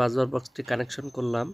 বাজার বক্সটি কানেকশন করলাম।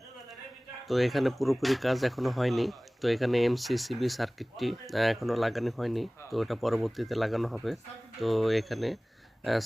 তো এখানে পুরোপুরি কাজ এখনও হয়নি। তো এখানে এমসিসিবি সার্কিটটি এখনও লাগানো হয়নি। তো এটা পরবর্তীতে লাগানো হবে। তো এখানে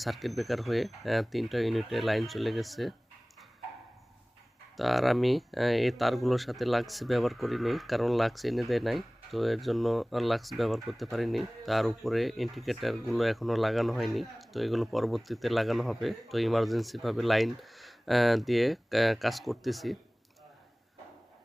সার্কিট ব্রেকার হয়ে তিনটা ইউনিটে লাইন চলে গেছে। তার আমি এই তারগুলোর সাথে লাক্স ব্যবহার করিনি, কারণ লাক্স এনে দেয় নাই। তো এর জন্য লাক্স ব্যবহার করতে পারিনি। তার উপরে ইন্ডিকেটারগুলো এখনও লাগানো হয়নি। তো এগুলো পরবর্তীতে লাগানো হবে। তো ইমার্জেন্সিভাবে লাইন দিয়ে কাজ করতেছি।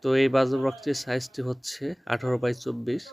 তো এই বাজার বক্সটির সাইজটি হচ্ছে আঠারো বাই চব্বিশ।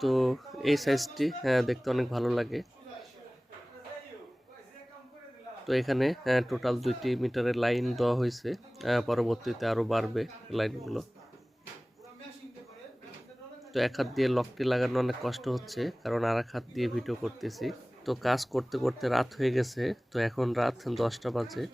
তো এই সাইজটি দেখতে অনেক ভালো লাগে। তো এখানে টোটাল দুইটি মিটারের লাইন দেওয়া হয়েছে। পরবর্তীতে আরও বাড়বে লাইনগুলো। তো এক হাত দিয়ে লকটি লাগানো অনেক কষ্ট হচ্ছে, কারণ আর এক হাত দিয়ে ভিডিও করতেছি। তো কাজ করতে করতে রাত হয়ে গেছে, তো এখন রাত দশটা বাজে।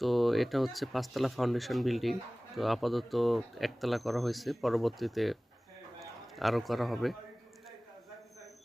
তো এটা হচ্ছে পাঁচতলা ফাউন্ডেশন বিল্ডিং তো আপাতত একতলা করা হয়েছে, পরবর্তীতে আরও করা হবে।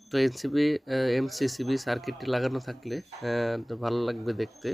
তো এনসিবি এমসিসিবি সার্কিটটি লাগানো থাকলে ভালো লাগবে দেখতে।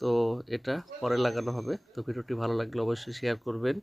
তো এটা পরে লাগানো হবে, তো ভিডিওটি ভালো লাগলে অবশ্যই শেয়ার করবেন।